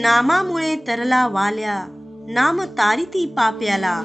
नामामुळे तरला वाल्या नाम तारिती पाप्याला.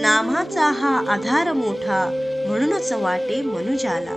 नामाचा हा आधार मोठा म्हणूनच वाटे मनुजाला.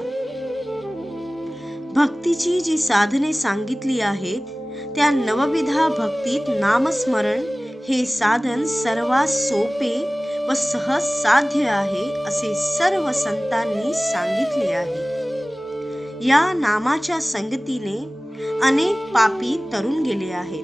भक्तीची जी साधने सांगितली आहेत त्या नवविधा भक्तीत नामस्मरण हे साधन सर्वात सोपे व सहज साध्य आहे असे सर्व संतांनी सांगितले आहे. या नामाच्या संगतीने अनेक पापी तरुण गेले आहेत.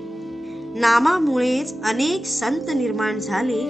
नामामुळेच अनेक संत निर्माण झाले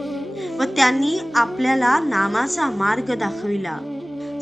व त्यांनी आपल्याला नामाचा मार्ग दाखविला.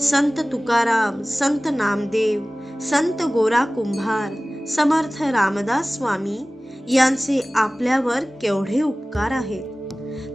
संत तुकाराम संत नामदेव संत गोरा कुंभार समर्थ रामदास स्वामी यांचे आपल्यावर केवढे उपकार आहेत.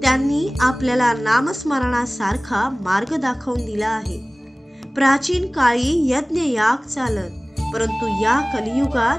त्यांनी आपल्याला नामस्मरणासारखा मार्ग दाखवून दिला आहे. प्राचीन काळी यज्ञ याग चालत परंतु या कलियुगात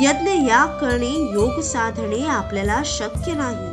यज्ञ याग करणे योग साधणे आपल्याला शक्य नाही.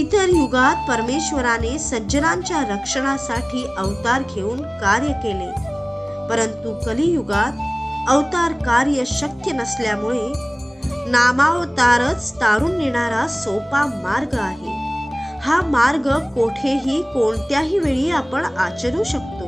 इतर युगात परमेश्वराने सज्जनांच्या रक्षणासाठी अवतार घेऊन कार्य केले. परंतु कलियुगात अवतार कार्य शक्य नसल्यामुळे नामावतारच तारून नेणारा सोपा मार्ग आहे. हा मार्ग कोठेही कोणत्याही वेळी आपण आचरू शकतो.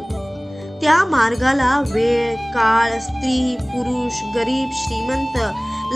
त्या मार्गाला वेळ काळ स्त्री पुरुष गरीब श्रीमंत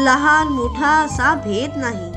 लहान मोठा असा भेद नाही.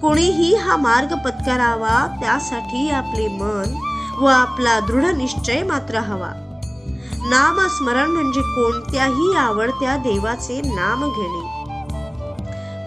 कोणीही हा मार्ग पत्करावा त्यासाठी आपले मन व आपला दृढ निश्चय मात्र हवा. नामस्मरण म्हणजे कोणत्याही आवडत्या देवाचे नाम घेणे.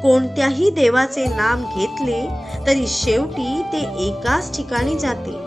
कोणत्याही देवाचे नाम घेतले तरी शेवटी ते एकाच ठिकाणी जाते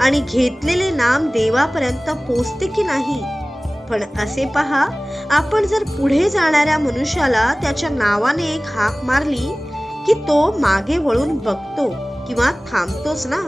आणि घेतलेले नाम देवापर्यंत पोचते की नाही? पण असे पहा आपण जर पुढे जाणाऱ्या मनुष्याला त्याच्या नावाने एक हाक मारली की तो मागे वळून बघतो किंवा थांबतोच ना?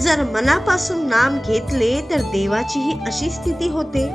जर मनापासून नाम घेतले तर देवाची ही अशी स्थिती होते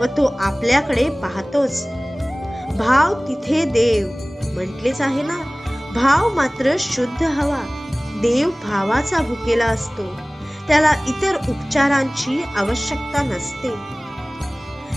व तो आपल्याकडे पाहतोच. भाव तिथे देव म्हटलेच आहे ना भाव मात्र शुद्ध हवा. देव भावाचा भुकेला असतो. त्याला इतर उपचारांची आवश्यकता नसते.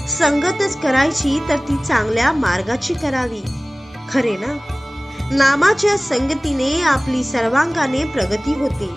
संगतच करायची तर ती चांगल्या मार्गाची करावी. खरे ना? नामाच्या संगतीने आपली सर्वांगाने प्रगती होते.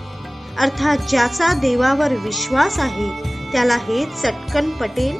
अर्थात ज्याचा देवावर विश्वास आहे त्याला हे चटकन पटेल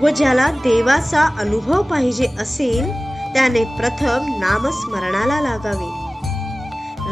व ज्याला देवाचा अनुभव पाहिजे असेल त्याने प्रथम नामस्मरणाला लागावे.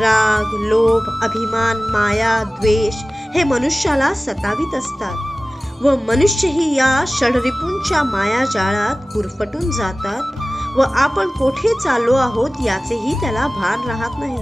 राग लोभ अभिमान माया द्वेष हे मनुष्याला सतावित असतात व मनुष्यही या षडरिपूंच्या माया जाळात गुरफटून जातात व आपण कोठे चाललो आहोत याचेही त्याला भान राहत नाही.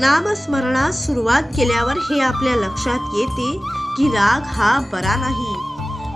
नामस्मरणास सुरुवात केल्यावर हे आपल्या लक्षात येते की राग हा बरा नाही.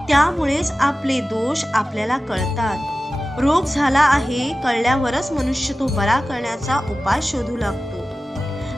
त्यामुळेच आपले दोष आपल्याला कळतात. रोग झाला आहे कळल्यावरच मनुष्य तो बरा करण्याचा उपाय शोधू लागतो.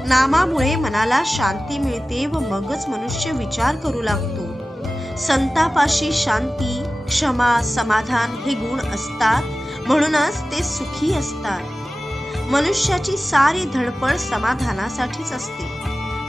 नामामुळे मनाला शांती मिळते व मगच मनुष्य विचार करू लागतो. संतापाशी शांती क्षमा समाधान हे गुण असतात म्हणूनच ते सुखी असतात. मनुष्याची सारी धडपड समाधानासाठीच असते.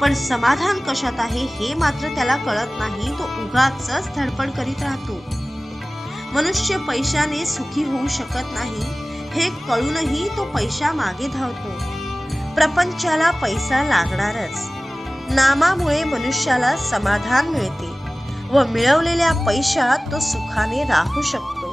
पण समाधान कशात आहे हे मात्र त्याला कळत नाही तो उगाच धडपड करीत राहतो. मनुष्य पैशाने सुखी होऊ शकत नाही हे कळूनही तो पैशा मागे धावतो. प्रपंचाला पैसा लागणारच. नामामुळे मनुष्याला समाधान मिळते व मिळवलेल्या पैशात तो सुखाने राहू शकतो.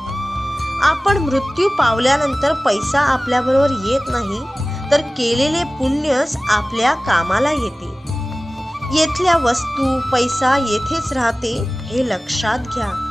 आपण मृत्यू पावल्यानंतर पैसा आपल्याबरोबर येत नाही तर केलेले पुण्यच आपल्या कामाला येते. येथल्या वस्तू पैसा येथेच राहते हे लक्षात घ्या.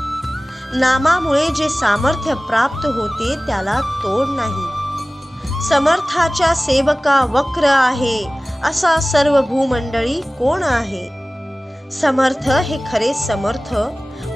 नामामुळे जे सामर्थ्य प्राप्त होते त्याला तोड नाही. समर्थाच्या सेवका वक्र आहे असा सर्व भूमंडळी कोण आहे? समर्थ हे खरे समर्थ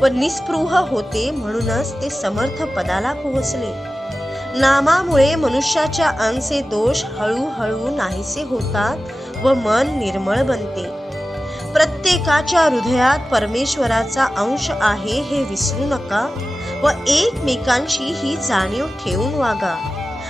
व निस्पृह होते म्हणूनच ते समर्थ पदाला पोहोचले. नामामुळे मनुष्याच्या अंगचे दोष हळूहळू नाहीसे होतात व मन निर्मळ बनते. प्रत्येकाच्या हृदयात परमेश्वराचा अंश आहे हे विसरू नका व एकमेकांशी ही जाणीव ठेवून वागा.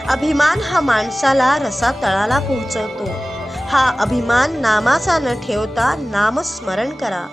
अभिमान हा माणसाला रसातळाला पोहोचवतो. हा अभिमान नामाचा न ठेवता नामस्मरण करा.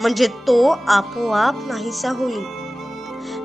म्हणजे तो आपोआप नाहीसा होईल.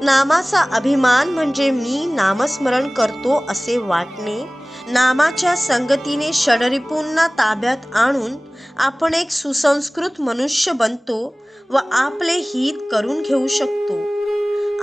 नामाचा अभिमान म्हणजे मी नामस्मरण करतो असे वाटणे नामाच्या संगतीने षडरिपूंना ताब्यात आणून आपण एक सुसंस्कृत मनुष्य बनतो व आपले हित करून घेऊ शकतो.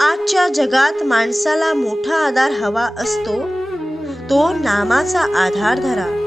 आजच्या जगात माणसाला मोठा आधार हवा असतो. तो नामाचा आधार धरा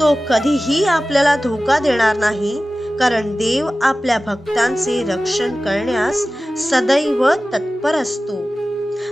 तो कधीही आपल्याला धोका देणार नाही कारण देव आपल्या भक्तांचे रक्षण करण्यास सदैव तत्पर असतो.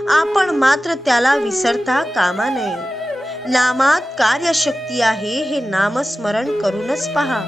आपण मात्र त्याला विसरता कामा नये. नामात कार्यशक्ती आहे हे नामस्मरण करूनच पहा.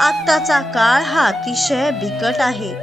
आत्ताचा काळ हा अतिशय बिकट आहे.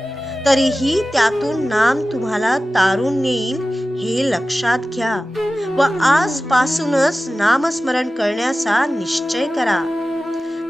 तरीही त्यातून नाम तुम्हाला तारून नेईल हे लक्षात घ्या व आजपासूनच नामस्मरण करण्याचा निश्चय करा.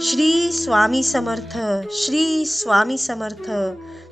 श्री स्वामी समर्थ श्री स्वामी समर्थ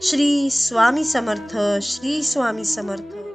श्री स्वामी समर्थ श्री स्वामी समर्थ.